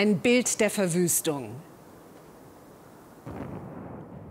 Ein Bild der Verwüstung.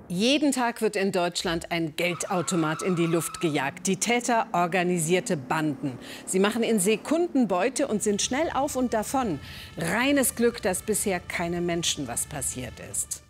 Jeden Tag wird in Deutschland ein Geldautomat in die Luft gejagt. Die Täter organisierte Banden. Sie machen in Sekunden Beute und sind schnell auf und davon. Reines Glück, dass bisher keine Menschen was passiert ist.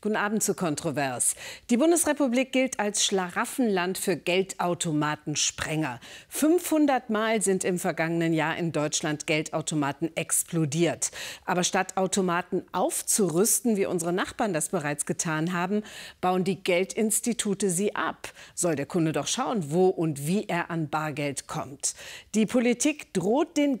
Guten Abend zu Kontrovers. Die Bundesrepublik gilt als Schlaraffenland für Geldautomatensprenger. 500 Mal sind im vergangenen Jahr in Deutschland Geldautomaten explodiert. Aber statt Automaten aufzurüsten, wie unsere Nachbarn das bereits getan haben, bauen die Geldinstitute sie ab. Soll der Kunde doch schauen, wo und wie er an Bargeld kommt. Die Politik droht den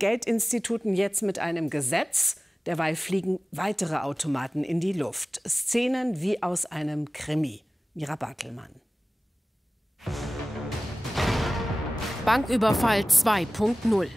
Geldinstituten jetzt mit einem Gesetz, Derweil fliegen weitere Automaten in die Luft. Szenen wie aus einem Krimi. Mira Bartelmann. Banküberfall 2.0.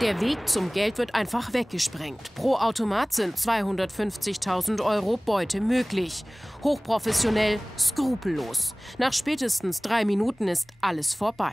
Der Weg zum Geld wird einfach weggesprengt. Pro Automat sind 250.000 Euro Beute möglich. Hochprofessionell, skrupellos. Nach spätestens drei Minuten ist alles vorbei.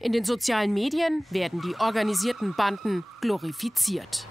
In den sozialen Medien werden die organisierten Banden glorifiziert.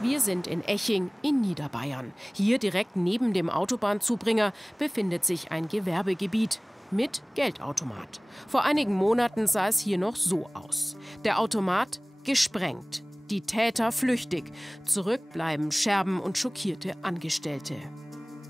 Wir sind in Eching in Niederbayern. Hier direkt neben dem Autobahnzubringer befindet sich ein Gewerbegebiet mit Geldautomat. Vor einigen Monaten sah es hier noch so aus. Der Automat gesprengt die Täter flüchtig. Zurück bleiben Scherben und schockierte Angestellte.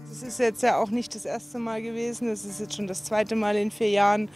Das ist jetzt ja auch nicht das erste Mal gewesen. Das ist jetzt schon das zweite Mal in vier Jahren.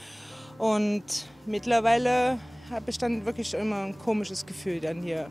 Und mittlerweile habe ich dann wirklich immer ein komisches Gefühl dann hier.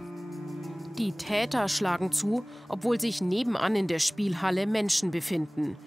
Die Täter schlagen zu, obwohl sich nebenan in der Spielhalle Menschen befinden.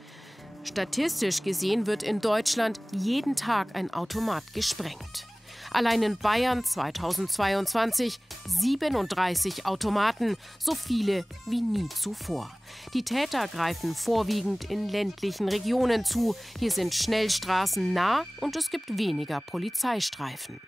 Statistisch gesehen wird in Deutschland jeden Tag ein Automat gesprengt. Allein in Bayern 2022 37 Automaten, so viele wie nie zuvor. Die Täter greifen vorwiegend in ländlichen Regionen zu. Hier sind Schnellstraßen nah und es gibt weniger Polizeistreifen.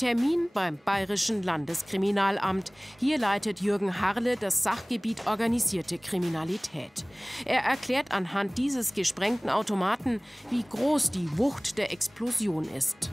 Termin beim Bayerischen Landeskriminalamt. Hier leitet Jürgen Harle das Sachgebiet organisierte Kriminalität. Er erklärt anhand dieses gesprengten Automaten, wie groß die Wucht der Explosion ist.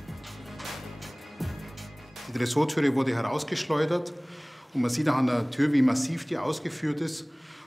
Die Dressurtüre wurde herausgeschleudert und man sieht an der Tür, wie massiv die ausgeführt ist.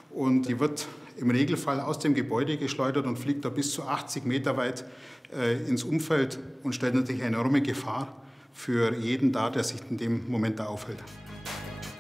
Und die wird im Regelfall aus dem Gebäude geschleudert und fliegt da bis zu 80 Meter weit äh, ins Umfeld und stellt natürlich eine enorme Gefahr für jeden da, der sich in dem Moment da aufhält.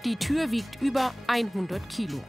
Die Tür wiegt über 100 Kilo.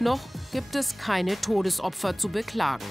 Noch gibt es keine Todesopfer zu beklagen.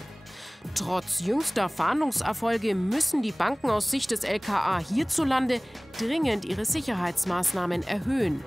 Trotz jüngster Fahndungserfolge müssen die Banken aus Sicht des LKA hierzulande dringend ihre Sicherheitsmaßnahmen erhöhen.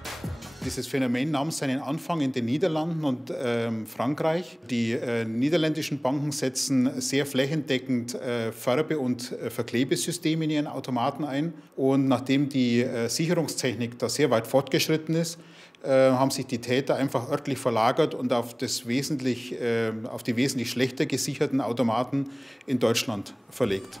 Dieses Phänomen nahm seinen Anfang in den Niederlanden und äh, Frankreich. Die äh, niederländischen Banken setzen sehr flächendeckend äh, Färbe- und äh, Verklebesysteme in ihren Automaten ein. Und nachdem die äh, Sicherungstechnik da sehr weit fortgeschritten ist, äh, haben sich die Täter einfach örtlich verlagert und auf, das wesentlich, auf die wesentlich schlechter gesicherten Automaten in Deutschland verlegt.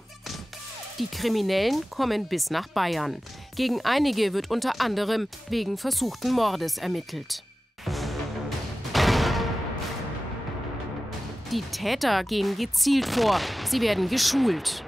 Die Kriminellen kommen bis nach Bayern. Gegen einige wird unter anderem wegen versuchten Mordes ermittelt. Die Täter gehen gezielt vor. Sie werden geschult.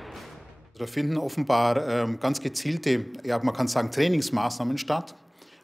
Da finden offenbar ähm, ganz gezielte, ja, man kann sagen, Trainingsmaßnahmen statt.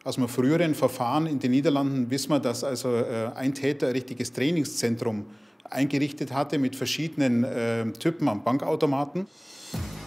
Aus einem früheren Verfahren in den Niederlanden wissen wir, dass also äh, ein Täter ein richtiges Trainingszentrum eingerichtet hatte mit verschiedenen äh, Typen an Bankautomaten.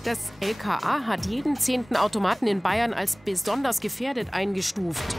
Das LKA hat jeden zehnten Automaten in Bayern als besonders gefährdet eingestuft.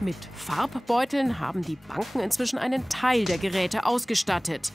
Mit Farbbeuteln haben die Banken inzwischen einen Teil der Geräte ausgestattet.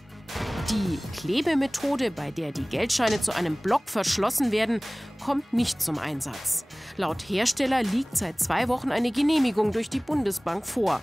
Die Klebemethode, bei der die Geldscheine zu einem Block verschlossen werden, kommt nicht zum Einsatz. Laut Hersteller liegt seit zwei Wochen eine Genehmigung durch die Bundesbank vor.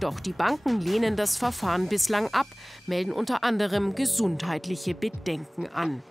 Doch die Banken lehnen das Verfahren bislang ab, melden unter anderem gesundheitliche Bedenken an.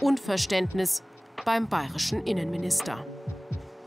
Unverständnis beim bayerischen Innenminister.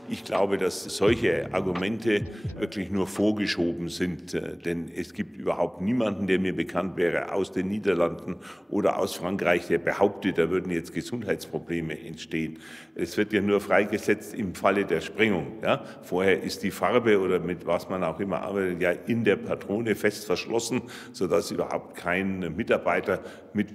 Ich glaube, dass solche Argumente wirklich nur vorgeschoben sind, äh, denn es gibt überhaupt niemanden, der mir bekannt wäre aus den Niederlanden oder aus Frankreich, der behauptet, da würden jetzt Gesundheitsprobleme entstehen. Es wird ja nur freigesetzt im Falle der Sprengung. Ja? Vorher ist die Farbe oder mit was man auch immer arbeitet, ja in der Patrone fest verschlossen, sodass überhaupt kein Mitarbeiter mit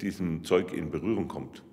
diesem Zeug in Berührung kommt.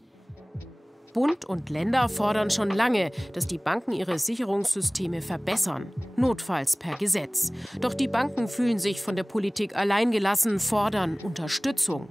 Bund und Länder fordern schon lange, dass die Banken ihre Sicherungssysteme verbessern, notfalls per Gesetz. Doch die Banken fühlen sich von der Politik alleingelassen, fordern Unterstützung.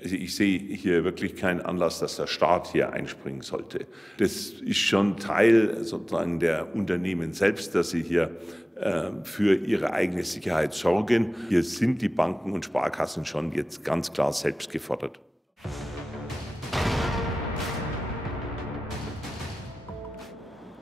Ich sehe hier wirklich keinen Anlass, dass der Staat hier einspringen sollte. Das ist schon Teil sozusagen der Unternehmen selbst, dass sie hier äh, für ihre eigene Sicherheit sorgen. Hier sind die Banken und Sparkassen schon jetzt ganz klar selbst gefordert.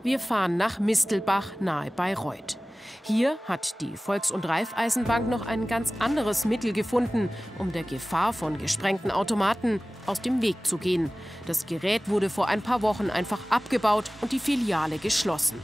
Wir fahren nach Mistelbach nahe Bayreuth. Hier hat die Volks- und Raiffeisenbank noch ein ganz anderes Mittel gefunden, um der Gefahr von gesprengten Automaten aus dem Weg zu gehen. Das Gerät wurde vor ein paar Wochen einfach abgebaut und die Filiale geschlossen.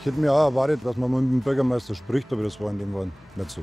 Ich hätte mir auch erwartet, dass man mit dem Bürgermeister spricht, aber das war in dem Fall nicht so.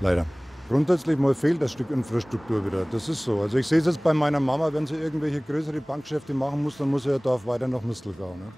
Leider. Grundsätzlich mal fehlt das Stück Infrastruktur wieder. Das ist so. Also ich sehe es jetzt bei meiner Mama, wenn sie irgendwelche größere Bankgeschäfte machen muss, dann muss sie ja da weiter nach Mistelgau. Ne?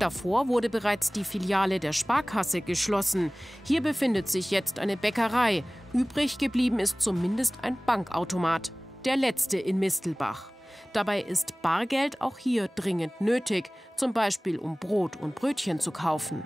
Davor wurde bereits die Filiale der Sparkasse geschlossen. Hier befindet sich jetzt eine Bäckerei. Übrig geblieben ist zumindest ein Bankautomat. Der letzte in Mistelbach. Dabei ist Bargeld auch hier dringend nötig, zum Beispiel um Brot und Brötchen zu kaufen.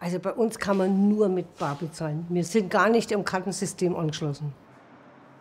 Also bei uns kann man nur mit Bar bezahlen. Wir sind gar nicht im Kartensystem angeschlossen.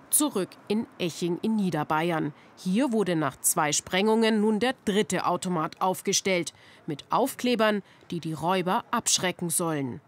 Zurück in Eching in Niederbayern. Hier wurde nach zwei Sprengungen nun der dritte Automat aufgestellt. Mit Aufklebern, die die Räuber abschrecken sollen.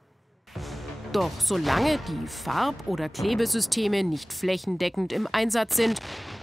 Doch solange die Farb- oder Klebesysteme nicht flächendeckend im Einsatz sind,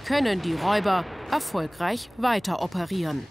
können die Räuber erfolgreich weiter operieren.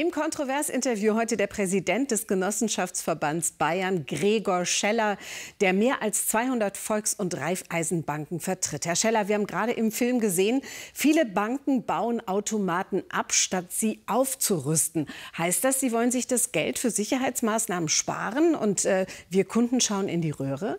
Im Kontroversinterview heute der Präsident des Genossenschaftsverbands Bayern, Gregor Scheller, der mehr als 200 Volks- und Raiffeisenbanken vertritt. Herr Scheller, wir haben gerade im Film gesehen, viele Banken bauen Automaten ab, statt sie aufzurüsten. Heißt das, Sie wollen sich das Geld für Sicherheitsmaßnahmen sparen und äh, wir Kunden schauen in die Röhre?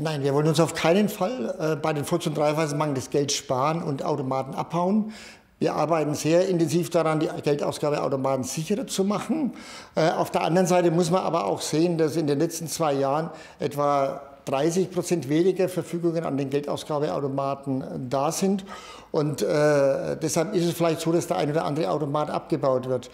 Nein, wir wollen uns auf keinen Fall äh, bei den Volks- und Raiffeisenbanken das Geld sparen und Automaten abhauen. Wir arbeiten sehr intensiv daran, die Geldausgabeautomaten sicherer zu machen. Äh, auf der anderen Seite muss man aber auch sehen, dass in den letzten zwei Jahren etwa 30 Prozent weniger Verfügungen an den Geldausgabeautomaten äh, da sind. Und äh, deshalb ist es vielleicht so, dass der ein oder andere Automat abgebaut wird.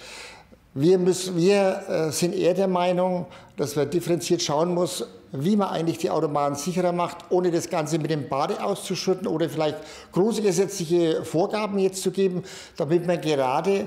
Wir, müssen, wir äh, sind eher der Meinung, dass man differenziert schauen muss, wie man eigentlich die Automaten sicherer macht, ohne das Ganze mit dem Bade auszuschütten oder vielleicht große gesetzliche Vorgaben jetzt zu geben, damit man gerade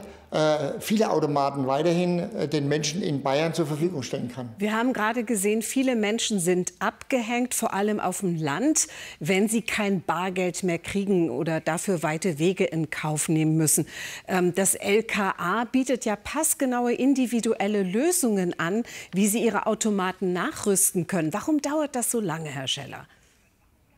viele Automaten weiterhin äh, den Menschen in Bayern zur Verfügung stellen kann. Wir haben gerade gesehen, viele Menschen sind abgehängt, vor allem auf dem Land, wenn sie kein Bargeld mehr kriegen oder dafür weite Wege in Kauf nehmen müssen. Ähm, das LKA bietet ja passgenaue individuelle Lösungen an, wie sie ihre Automaten nachrüsten können. Warum dauert das so lange, Herr Scheller?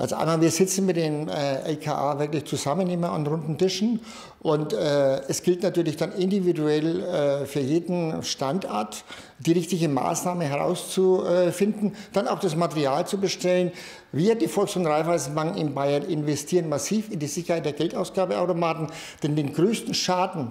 Also einmal, wir sitzen mit den äh, LKA wirklich zusammen immer an runden Tischen und äh, es gilt natürlich dann individuell äh, für jeden Standort die richtige Maßnahme herauszufinden, dann auch das Material zu bestellen. Wir, die Volks- und Raiffeisenbank in Bayern, investieren massiv in die Sicherheit der Geldausgabeautomaten, denn den größten Schaden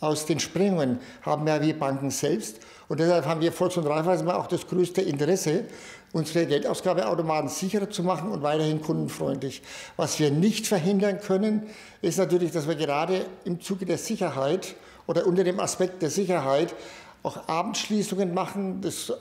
aus den Sprengungen haben ja wir Banken selbst. Und deshalb haben wir Volks- und Raiffeisenbank auch das größte Interesse, unsere Geldausgabeautomaten sicherer zu machen und weiterhin kundenfreundlich. Was wir nicht verhindern können, ist natürlich, dass wir gerade im Zuge der Sicherheit oder unter dem Aspekt der Sicherheit auch Abendschließungen machen. Das äh,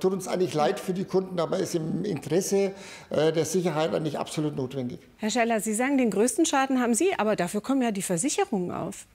tut uns eigentlich leid für die Kunden, aber ist im Interesse äh, der Sicherheit eigentlich absolut notwendig. Herr Scheller, Sie sagen, den größten Schaden haben Sie, aber dafür kommen ja die Versicherungen auf.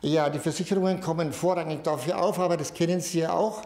Ja, die Versicherungen kommen vorrangig dafür auf, aber das kennen Sie ja auch.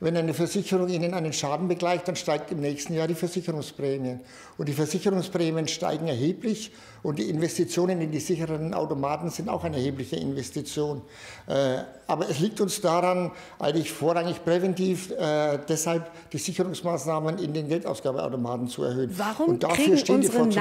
Wenn eine Versicherung Ihnen einen Schaden begleicht, dann steigt im nächsten Jahr die Versicherungsprämie. Und die Versicherungsprämien steigen erheblich und die Investitionen in die sicheren Automaten sind auch eine erhebliche Investition. Äh, aber es liegt uns daran, eigentlich vorrangig präventiv, äh, deshalb die Sicherungsmaßnahmen in den Geldausgabeautomaten zu erhöhen. Warum und dafür stehen die unsere Volks-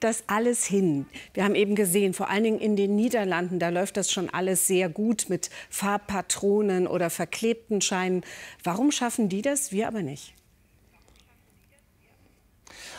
das alles hin? Wir haben eben gesehen, vor allen Dingen in den Niederlanden, da läuft das schon alles sehr gut mit Farbpatronen oder verklebten Scheinen. Warum schaffen die das, wir aber nicht?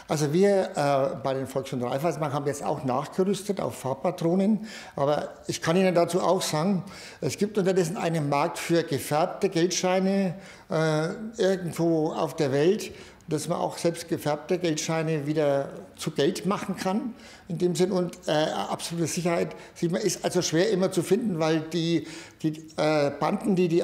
Also wir äh, bei den Volks- und Raiffeisenbank haben jetzt auch nachgerüstet auf Farbpatronen. Aber ich kann Ihnen dazu auch sagen, es gibt unterdessen einen Markt für gefärbte Geldscheine äh, irgendwo auf der Welt dass man auch selbst gefärbte Geldscheine wieder zu Geld machen kann. In dem Sinn und äh, absolute Sicherheit sieht man, ist also schwer immer zu finden, weil die, die äh, Banden, die die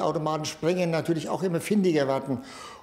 Automaten sprengen, natürlich auch immer findiger werden.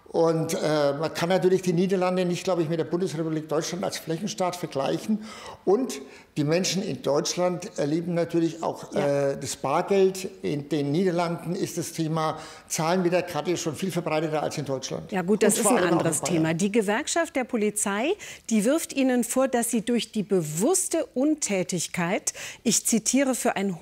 Und äh, man kann natürlich die Niederlande nicht, glaube ich, mit der Bundesrepublik Deutschland als Flächenstaat vergleichen. Und die Menschen in Deutschland erleben natürlich auch ja. äh, das Bargeld. In den Niederlanden ist das Thema Zahlen mit der Karte schon viel verbreiteter als in Deutschland. Ja gut, das ist ein anderes Thema. Die Gewerkschaft der Polizei, die wirft Ihnen vor, dass sie durch die bewusste Untätigkeit, ich zitiere, für ein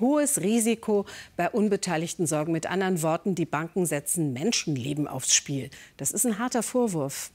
hohes Risiko bei Unbeteiligten sorgen. Mit anderen Worten, die Banken setzen Menschenleben aufs Spiel. Das ist ein harter Vorwurf.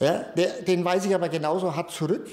Ja, der, den weise ich aber genauso hart zurück,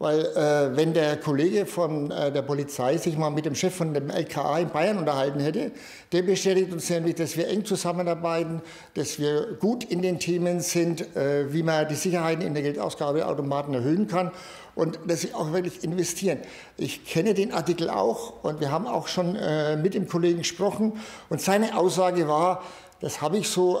weil äh, wenn der Kollege von äh, der Polizei sich mal mit dem Chef von dem LKA in Bayern unterhalten hätte, der bestätigt uns nämlich, dass wir eng zusammenarbeiten, dass wir gut in den Themen sind, äh, wie man die Sicherheiten in der Geldausgabeautomaten erhöhen kann und dass sie auch wirklich investieren. Ich kenne den Artikel auch und wir haben auch schon äh, mit dem Kollegen gesprochen und seine Aussage war, das habe ich so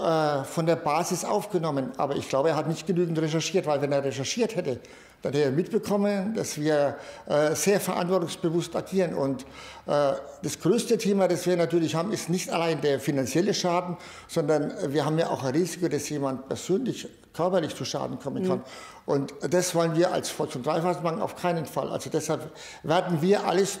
äh, von der Basis aufgenommen. Aber ich glaube, er hat nicht genügend recherchiert, weil wenn er recherchiert hätte, dann hätte er mitbekommen, dass wir äh, sehr verantwortungsbewusst agieren. Und äh, das größte Thema, das wir natürlich haben, ist nicht allein der finanzielle Schaden, sondern wir haben ja auch ein Risiko, dass jemand persönlich körperlich zu Schaden kommen kann. Mhm. Und das wollen wir als Volks- und Raiffeisenbank auf keinen Fall. Also deshalb werden wir alles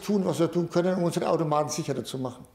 tun, was wir tun können, um unsere Automaten sicherer zu machen.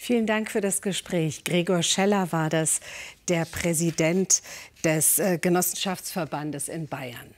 Vielen Dank für das Gespräch. Gregor Scheller war das, der Präsident des äh, Genossenschaftsverbandes in Bayern.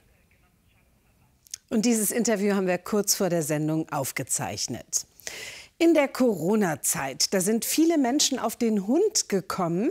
Und dieses Interview haben wir kurz vor der Sendung aufgezeichnet. In der Corona-Zeit, da sind viele Menschen auf den Hund gekommen.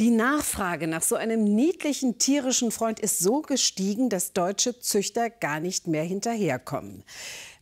Die Nachfrage nach so einem niedlichen tierischen Freund ist so gestiegen, dass deutsche Züchter gar nicht mehr hinterherkommen.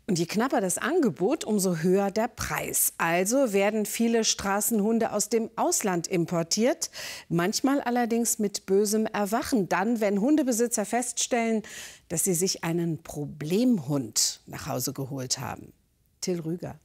Und je knapper das Angebot, umso höher der Preis. Also werden viele Straßenhunde aus dem Ausland importiert, manchmal allerdings mit bösem Erwachen. Dann, wenn Hundebesitzer feststellen, dass sie sich einen Problemhund nach Hause geholt haben. Till Rüger.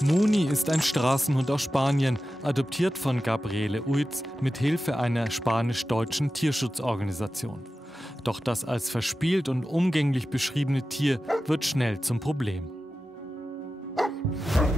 Muni ist ein Straßenhund aus Spanien, adoptiert von Gabriele Uitz mit Hilfe einer spanisch-deutschen Tierschutzorganisation. Doch das als verspielt und umgänglich beschriebene Tier wird schnell zum Problem.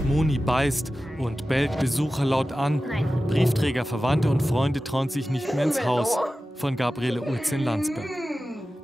Moni beißt und bellt Besucher laut an. Briefträger, Verwandte und Freunde trauen sich nicht mehr ins Haus von Gabriele Ulz in Landsberg.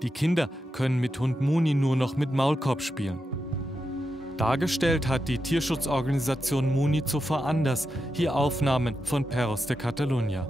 Die Kinder können mit Hund Muni nur noch mit Maulkorb spielen. Dargestellt hat die Tierschutzorganisation Muni zuvor anders. Hier Aufnahmen von Perros de Catalunya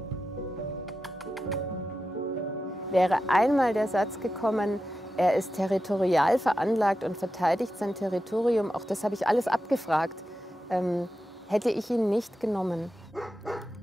wäre einmal der Satz gekommen, er ist territorial veranlagt und verteidigt sein Territorium, auch das habe ich alles abgefragt, ähm, hätte ich ihn nicht genommen.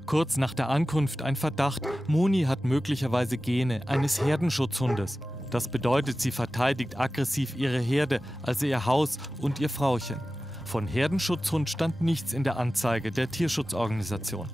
Kurz nach der Ankunft ein Verdacht, Moni hat möglicherweise Gene eines Herdenschutzhundes. Das bedeutet, sie verteidigt aggressiv ihre Herde, also ihr Haus und ihr Frauchen. Von Herdenschutzhund stand nichts in der Anzeige der Tierschutzorganisation.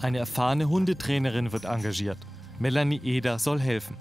Eine erfahrene Hundetrainerin wird engagiert. Melanie Eder soll helfen.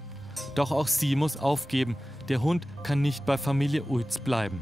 Doch auch sie muss aufgeben. Der Hund kann nicht bei Familie Uitz bleiben.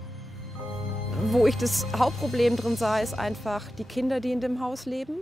Wo ich das Hauptproblem drin sah, ist einfach die Kinder, die in dem Haus leben.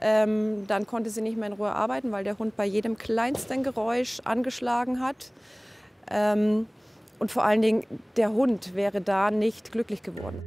Ähm, dann konnte sie nicht mehr in Ruhe arbeiten, weil der Hund bei jedem kleinsten Geräusch angeschlagen hat. Ähm, und vor allen Dingen, der Hund wäre da nicht glücklich geworden.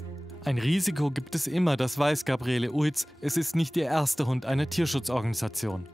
Ein Risiko gibt es immer, das weiß Gabriele Uitz. Es ist nicht ihr erster Hund einer Tierschutzorganisation.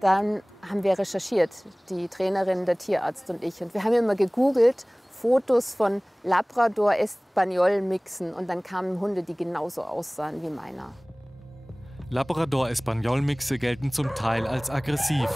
Dann haben wir recherchiert, die Trainerin, der Tierarzt und ich. Und wir haben immer gegoogelt, Fotos von Labrador Espanol mixen und dann kamen Hunde, die genauso aussahen wie meiner. Labrador Espanol Mixe gelten zum Teil als aggressiv.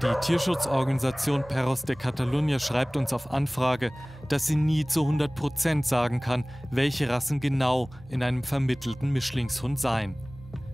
Die Tierschutzorganisation Perros de Catalunya schreibt uns auf Anfrage, dass sie nie zu 100 Prozent sagen kann, welche Rassen genau in einem vermittelten Mischlingshund seien.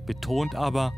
Betont aber,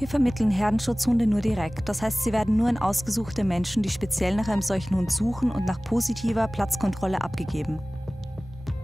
wir vermitteln Herdenschutzhunde nur direkt. Das heißt, sie werden nur an ausgesuchte Menschen, die speziell nach einem solchen Hund suchen und nach positiver Platzkontrolle abgegeben.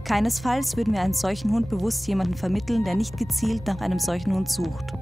Keinesfalls würden wir einen solchen Hund bewusst jemanden vermitteln, der nicht gezielt nach einem solchen Hund sucht.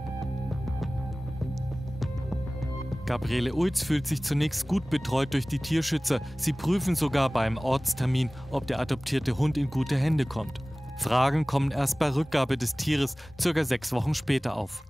Gabriele Ulz fühlt sich zunächst gut betreut durch die Tierschützer. Sie prüfen sogar beim Ortstermin, ob der adoptierte Hund in gute Hände kommt. Fragen kommen erst bei Rückgabe des Tieres circa sechs Wochen später auf.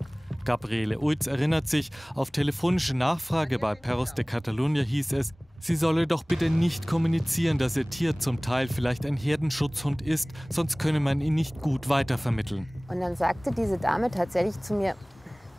Gabriele Ulz erinnert sich, auf telefonische Nachfrage bei Perros de Catalunya hieß es, sie solle doch bitte nicht kommunizieren, dass ihr Tier zum Teil vielleicht ein Herdenschutzhund ist, sonst könne man ihn nicht gut weitervermitteln. Und dann sagte diese Dame tatsächlich zu mir,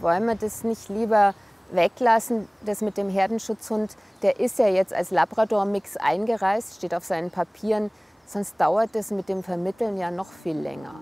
wollen wir das nicht lieber weglassen, das mit dem Herdenschutzhund, der ist ja jetzt als Labrador-Mix eingereist, steht auf seinen Papieren, sonst dauert das mit dem Vermitteln ja noch viel länger.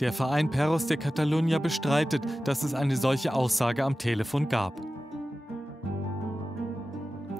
Der Verein Perros de Catalunya bestreitet, dass es eine solche Aussage am Telefon gab.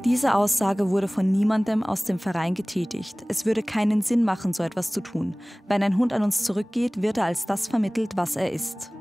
Diese Aussage wurde von niemandem aus dem Verein getätigt. Es würde keinen Sinn machen, so etwas zu tun. Wenn ein Hund an uns zurückgeht, wird er als das vermittelt, was er ist.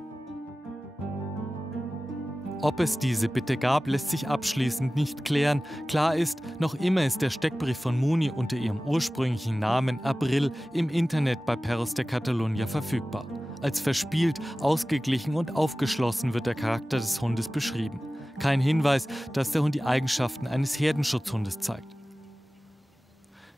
Ob es diese Bitte gab, lässt sich abschließend nicht klären. Klar ist, noch immer ist der Steckbrief von Muni unter ihrem ursprünglichen Namen April im Internet bei Perros de Catalunya verfügbar. Als verspielt, ausgeglichen und aufgeschlossen wird der Charakter des Hundes beschrieben. Kein Hinweis, dass der Hund die Eigenschaften eines Herdenschutzhundes zeigt.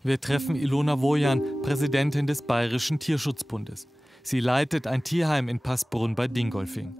Wir treffen Ilona Wojan, Präsidentin des Bayerischen Tierschutzbundes. Sie leitet ein Tierheim in Passbrunn bei Dingolfing.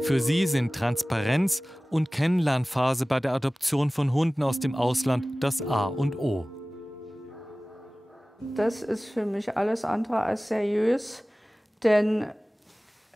Für sie sind Transparenz und Kennenlernphase bei der Adoption von Hunden aus dem Ausland das A und O. Das ist für mich alles andere als seriös, denn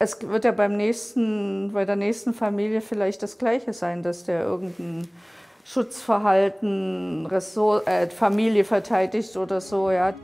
es wird ja beim nächsten, bei der nächsten Familie vielleicht das Gleiche sein, dass der irgendein Schutzverhalten, Ressort, äh, Familie verteidigt oder so. Ja.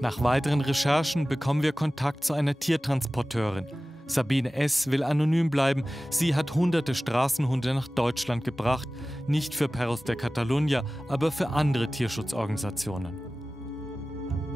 Nach weiteren Recherchen bekommen wir Kontakt zu einer Tiertransporteurin. Sabine S. will anonym bleiben. Sie hat hunderte Straßenhunde nach Deutschland gebracht. Nicht für Perros de Catalunya, aber für andere Tierschutzorganisationen.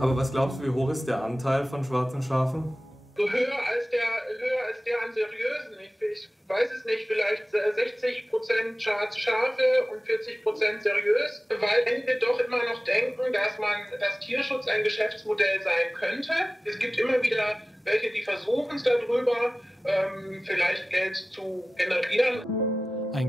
Aber was glaubst du, wie hoch ist der Anteil von schwarzen Schafen? Höher als der, höher als der an seriösen. Ich, ich weiß es nicht, vielleicht 60 Prozent Schafe und 40 Prozent seriös, weil wir doch immer noch denken, dass man, dass Tierschutz ein Geschäftsmodell sein könnte. Es gibt immer wieder welche, die versuchen es darüber, ähm, vielleicht Geld zu generieren. Ein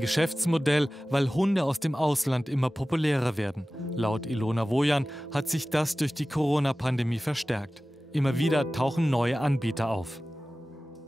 Geschäftsmodell, weil Hunde aus dem Ausland immer populärer werden. Laut Ilona Wojan hat sich das durch die Corona-Pandemie verstärkt. Immer wieder tauchen neue Anbieter auf.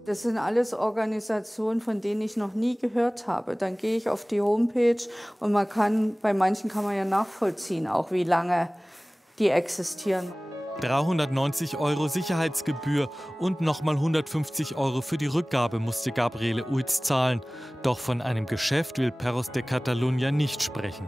Das sind alles Organisationen, von denen ich noch nie gehört habe. Dann gehe ich auf die Homepage und man kann, bei manchen kann man ja nachvollziehen, auch wie lange die existieren. 390 Euro Sicherheitsgebühr und nochmal 150 Euro für die Rückgabe musste Gabriele Uitz zahlen. Doch von einem Geschäft will Perros de Catalunya nicht sprechen.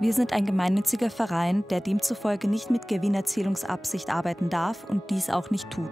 Wir sind ein gemeinnütziger Verein, der demzufolge nicht mit Gewinnerzielungsabsicht arbeiten darf und dies auch nicht tut.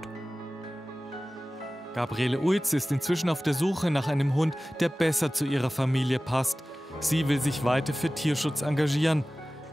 Gabriele Uitz ist inzwischen auf der Suche nach einem Hund, der besser zu ihrer Familie passt. Sie will sich weiter für Tierschutz engagieren.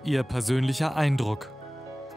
Ihr persönlicher Eindruck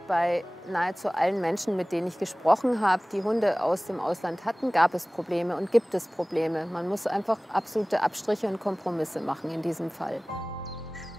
bei nahezu allen Menschen, mit denen ich gesprochen habe, die Hunde aus dem Ausland hatten, gab es Probleme und gibt es Probleme. Man muss einfach absolute Abstriche und Kompromisse machen in diesem Fall.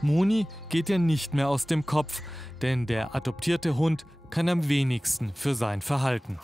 Moni geht ihr nicht mehr aus dem Kopf, denn der adoptierte Hund kann am wenigsten für sein Verhalten.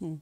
Hm.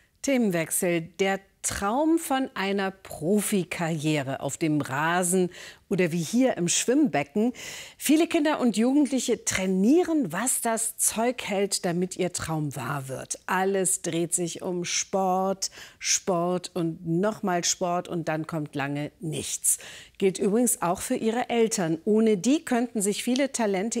Themenwechsel. Der Traum von einer Profikarriere auf dem Rasen Oder wie hier im Schwimmbecken. Viele Kinder und Jugendliche trainieren, was das Zeug hält, damit ihr Traum wahr wird. Alles dreht sich um Sport, Sport und nochmal Sport und dann kommt lange nichts. Gilt übrigens auch für ihre Eltern. Ohne die könnten sich viele Talente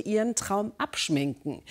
ihren Traum abschminken.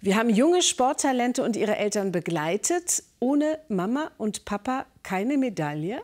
Wir haben junge Sporttalente und ihre Eltern begleitet. Ohne Mama und Papa keine Medaille?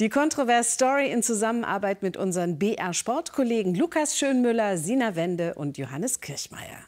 Die Kontrovers Story in Zusammenarbeit mit unseren BR Sportkollegen Lukas Schönmüller, Sina Wende und Johannes Kirchmeier.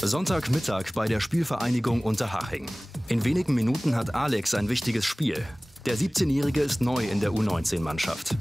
Sonntagmittag bei der Spielvereinigung Unterhaching. In wenigen Minuten hat Alex ein wichtiges Spiel. Der 17-Jährige ist neu in der U19-Mannschaft.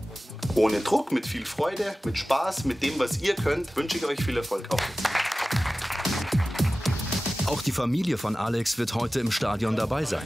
Ohne Druck, mit viel Freude, mit Spaß, mit dem, was ihr könnt, wünsche ich euch viel Erfolg. Auf. Auch die Familie von Alex wird heute im Stadion dabei sein.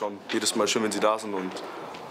Schon jedes Mal schön, wenn sie da sind und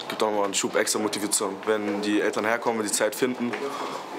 gibt auch mal einen Schub extra Motivation, wenn die Eltern herkommen, wenn sie Zeit finden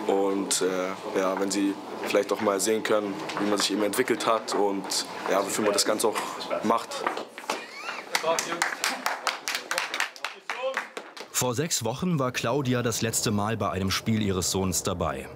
und äh, ja, wenn sie vielleicht auch mal sehen können, wie man sich eben entwickelt hat und ja, wofür man das Ganze auch macht. Vor sechs Wochen war Claudia das letzte Mal bei einem Spiel ihres Sohns dabei.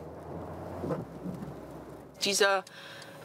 Dieser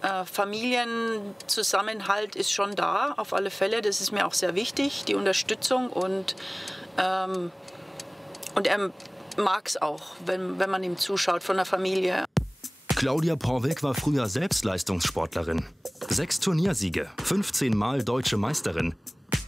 äh, Familienzusammenhalt ist schon da, auf alle Fälle. Das ist mir auch sehr wichtig, die Unterstützung. Und, ähm, und er mag es auch, wenn, wenn man ihm zuschaut von der Familie. Claudia Porweg war früher selbst Leistungssportlerin. Sechs Turniersiege, 15 Mal deutsche Meisterin.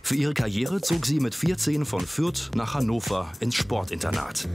Für ihre Karriere zog sie mit 14 von Fürth nach Hannover ins Sportinternat.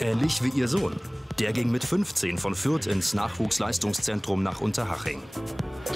Ähnlich wie ihr Sohn. Der ging mit 15 von Fürth ins Nachwuchsleistungszentrum nach Unterhaching.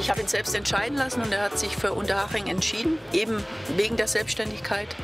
Ich habe ihn selbst entscheiden lassen und er hat sich für Unterhaching entschieden, eben wegen der Selbstständigkeit.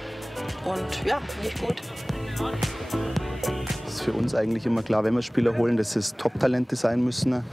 Und ja, finde ich gut. Ist für uns eigentlich immer klar, wenn wir Spieler holen, dass es Top-Talente sein müssen,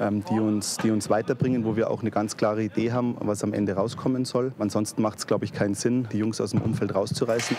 ähm, die, uns, die uns weiterbringen, wo wir auch eine ganz klare Idee haben, was am Ende rauskommen soll. Ansonsten macht es, glaube ich, keinen Sinn, die Jungs aus dem Umfeld rauszureißen.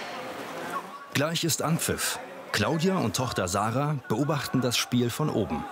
Gleich ist Anpfiff. Claudia und Tochter Sarah beobachten das Spiel von oben.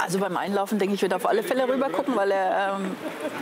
Also beim Einlaufen denke ich, wird auf alle Fälle rüber gucken, weil er, ähm,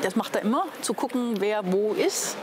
das macht er immer, zu gucken, wer wo ist.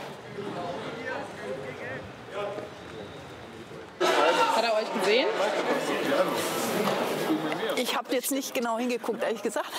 Gesehen? Ich habe jetzt nicht genau hingeguckt, ehrlich gesagt.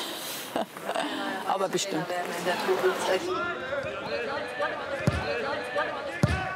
Aber bestimmt.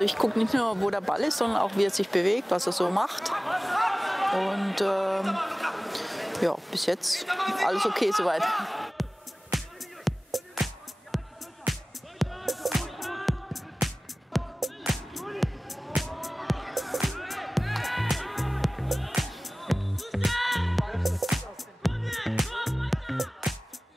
Ich gucke nicht nur, wo der Ball ist, sondern auch, wie er sich bewegt, was er so macht. Und ähm, ja, bis jetzt alles okay soweit. –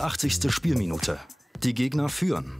88. Spielminute. Die Gegner führen.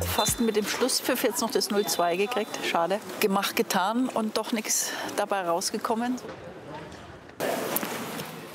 Fast mit dem Schlusspfiff jetzt noch das 0-2 gekriegt. Schade. Gemacht, getan und doch nichts dabei rausgekommen.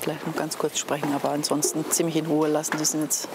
Vielleicht noch ganz kurz sprechen, aber ansonsten ziemlich in Ruhe lassen. Die sind jetzt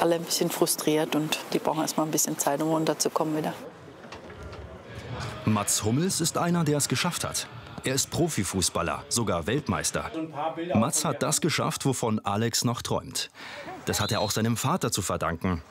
alle ein bisschen frustriert und die brauchen erst mal ein bisschen Zeit, um runterzukommen wieder. Mats Hummels ist einer, der es geschafft hat. Er ist Profifußballer, sogar Weltmeister. Mats hat das geschafft, wovon Alex noch träumt. Das hat er auch seinem Vater zu verdanken.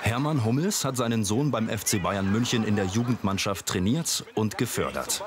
Hermann Hummels hat seinen Sohn beim FC Bayern München in der Jugendmannschaft trainiert und gefördert.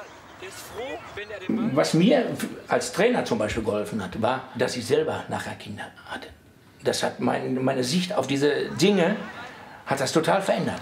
Was mir als Trainer zum Beispiel geholfen hat, war, dass ich selber nachher Kinder hatte. Das hat mein, meine Sicht auf diese Dinge hat das total verändert.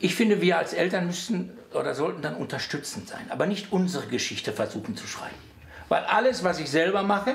Ich finde, wir als Eltern müssen oder sollten dann unterstützend sein, aber nicht unsere Geschichte versuchen zu schreiben. Weil alles, was ich selber mache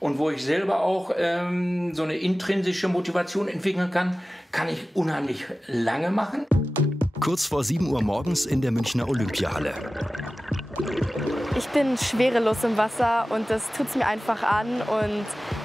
und wo ich selber auch ähm, so eine intrinsische Motivation entwickeln kann, kann ich unheimlich lange machen. Kurz vor 7 Uhr morgens in der Münchner Olympiahalle. Ich bin schwerelos im Wasser und das tut es mir einfach an. Und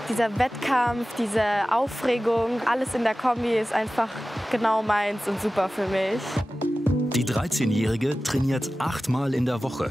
dieser Wettkampf, diese Aufregung, alles in der Kombi ist einfach genau meins und super für mich. Die 13-Jährige trainiert achtmal in der Woche.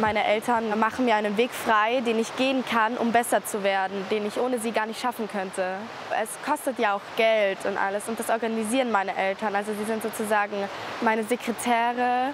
Meine Eltern machen mir einen Weg frei, den ich gehen kann, um besser zu werden, den ich ohne sie gar nicht schaffen könnte. Es kostet ja auch Geld und alles und das organisieren meine Eltern. Also sie sind sozusagen meine Sekretäre,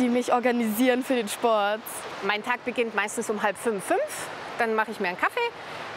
die mich organisieren für den Sport. Mein Tag beginnt meistens um halb fünf, fünf. Dann mache ich mir einen Kaffee,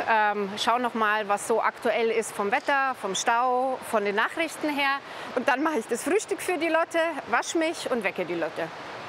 ähm, schaue noch mal, was so aktuell ist vom Wetter, vom Stau, von den Nachrichten her. Und dann mache ich das Frühstück für die Lotte, wasche mich und wecke die Lotte.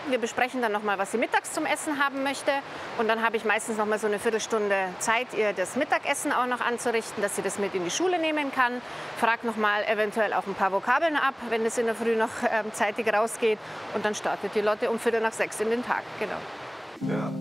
Wir besprechen dann noch mal, was sie mittags zum Essen haben möchte. Und dann habe ich meistens noch mal so eine Viertelstunde Zeit, ihr das Mittagessen auch noch anzurichten, dass sie das mit in die Schule nehmen kann. Frag noch mal eventuell auch ein paar Vokabeln ab, wenn es in der Früh noch ähm, zeitig rausgeht. Und dann startet die Lotte um Viertel nach sechs in den Tag. Genau. Ja.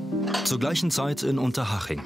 Zur gleichen Zeit in Unterhaching.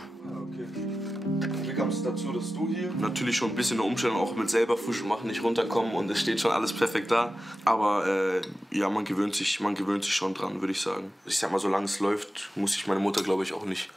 Wie kam es dazu, dass du hier? Natürlich schon ein bisschen eine Umstellung, auch mit selber Frühstück machen, nicht runterkommen und es steht schon alles perfekt da. Aber äh, ja, man gewöhnt, sich, man gewöhnt sich schon dran, würde ich sagen. Ich sag mal, solange es läuft, muss sich meine Mutter, glaube ich, auch nicht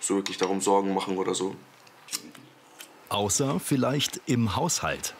so wirklich darum Sorgen machen oder so. Außer vielleicht im Haushalt.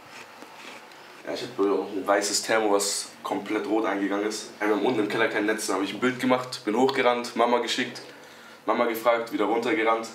Ja, ich habe auch ein weißes Thermo, was komplett rot eingegangen ist. Wir haben unten im Keller kein Netz, da habe ich ein Bild gemacht, bin hochgerannt, Mama geschickt, Mama gefragt, wieder runtergerannt.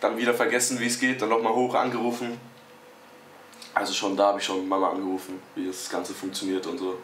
Dann wieder vergessen, wie es geht, dann nochmal hoch angerufen. Also schon da habe ich schon Mama angerufen, wie das Ganze funktioniert und so.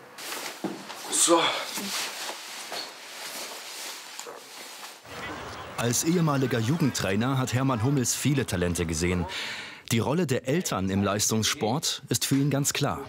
So. Als ehemaliger Jugendtrainer hat Hermann Hummels viele Talente gesehen. Die Rolle der Eltern im Leistungssport ist für ihn ganz klar.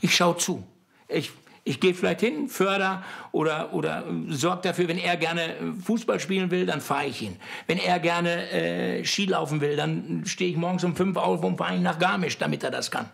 Ich schaue zu. Ich, ich gehe vielleicht hin, förder oder, oder sorge dafür, wenn er gerne Fußball spielen will, dann fahre ich ihn. Wenn er gerne äh, Ski laufen will, dann stehe ich morgens um fünf auf und fahre ihn nach Garmisch, damit er das kann.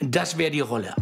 Das wäre die Rolle.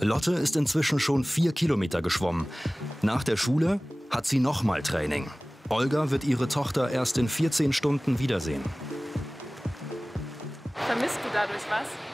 Lotte ist inzwischen schon vier Kilometer geschwommen. Nach der Schule hat sie nochmal Training. Olga wird ihre Tochter erst in 14 Stunden wiedersehen. Vermisst du dadurch was?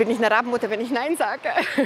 Bin ich eine Rabenmutter, wenn ich Nein sage?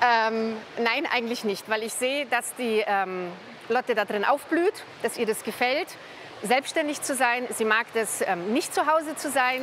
ähm, nein, eigentlich nicht, weil ich sehe, dass die ähm, Lotte da drin aufblüht, dass ihr das gefällt, selbstständig zu sein. Sie mag das, ähm, nicht zu Hause zu sein.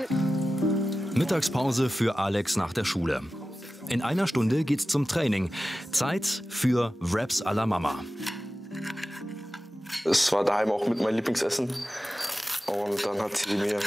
Mittagspause für Alex nach der Schule. In einer Stunde geht's zum Training. Zeit für Raps à la Mama. Es war daheim auch mit meinem Lieblingsessen. Und dann hat sie mir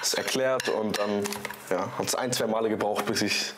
das erklärt und dann ja, hat es ein, zwei Male gebraucht, bis ich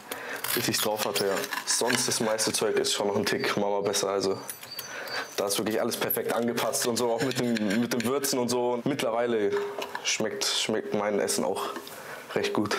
bis ich drauf hatte. Ja. Sonst das meiste Zeug ist schon noch ein Tick Mama besser. Also da ist wirklich alles perfekt angepasst und so, auch mit den, mit den Würzen und so. Und mittlerweile schmeckt, schmeckt mein Essen auch recht gut.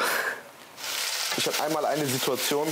Ich hatte einmal eine Situation,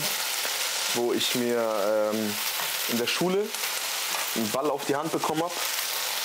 wo ich mir ähm, in der Schule einen Ball auf die Hand bekommen habe.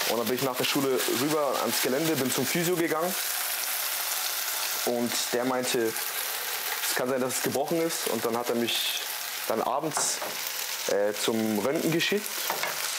Und dann bin ich nach der Schule rüber ans Gelände, bin zum Physio gegangen. Und der meinte, es kann sein, dass es gebrochen ist. Und dann hat er mich dann abends äh, zum Röntgen geschickt.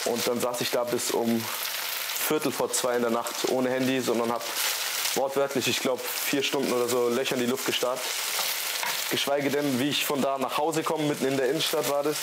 Und dann saß ich da bis um Viertel vor zwei in der Nacht ohne Handy, sondern habe wortwörtlich, ich glaube, vier Stunden oder so Löcher in die Luft gestarrt. Geschweige denn, wie ich von da nach Hause komme, mitten in der Innenstadt war das.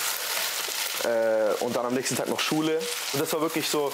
Äh, und dann am nächsten Tag noch Schule. Und das war wirklich so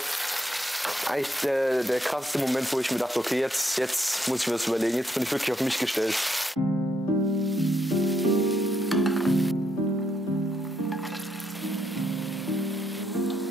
eigentlich der, der krasseste Moment, wo ich mir dachte, okay, jetzt, jetzt muss ich mir das überlegen, jetzt bin ich wirklich auf mich gestellt.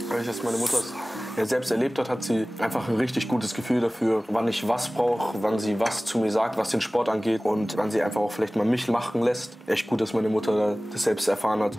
Weil ich das meine Mutter ja, selbst erlebt hat, hat sie einfach ein richtig gutes Gefühl dafür, wann ich was brauche, wann sie was zu mir sagt, was den Sport angeht und wann sie einfach auch vielleicht mal mich machen lässt. Echt gut, dass meine Mutter das selbst erfahren hat.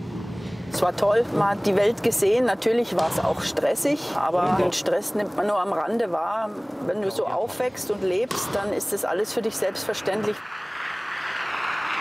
Es war toll, man hat die Welt gesehen. Natürlich war es auch stressig, aber den Stress nimmt man nur am Rande wahr. Wenn du so aufwächst und lebst, dann ist das alles für dich selbstverständlich.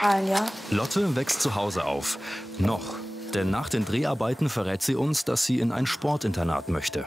Ein Jahr. Lotte wächst zu Hause auf. Noch. Denn nach den Dreharbeiten verrät sie uns, dass sie in ein Sportinternat möchte.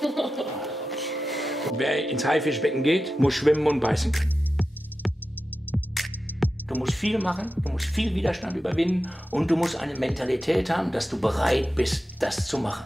Wer ins Haifischbecken geht, muss schwimmen und beißen können. Du musst viel machen, du musst viel Widerstand überwinden und du musst eine Mentalität haben, dass du bereit bist, das zu machen.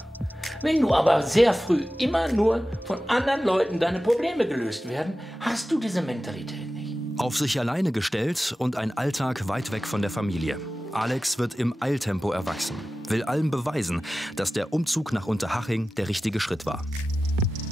Wenn du aber sehr früh immer nur von anderen Leuten deine Probleme gelöst werden, hast du diese Mentalität nicht. Auf sich alleine gestellt und ein Alltag weit weg von der Familie. Alex wird im Eiltempo erwachsen, will allem beweisen, dass der Umzug nach Unterhaching der richtige Schritt war.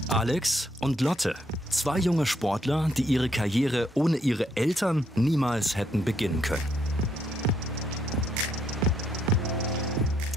Alex und Lotte, zwei junge Sportler, die ihre Karriere ohne ihre Eltern niemals hätten beginnen können.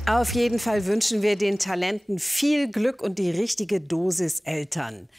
Auf jeden Fall wünschen wir den Talenten viel Glück und die richtige Dosis Eltern.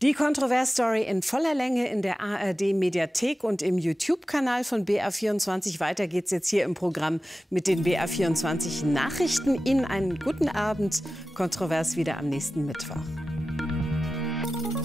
Die Kontrovers-Story in voller Länge in der ARD-Mediathek und im YouTube-Kanal von BR24. Weiter geht's jetzt hier im Programm mit den BR24 Nachrichten. Ihnen einen guten Abend. Kontrovers wieder am nächsten Mittwoch.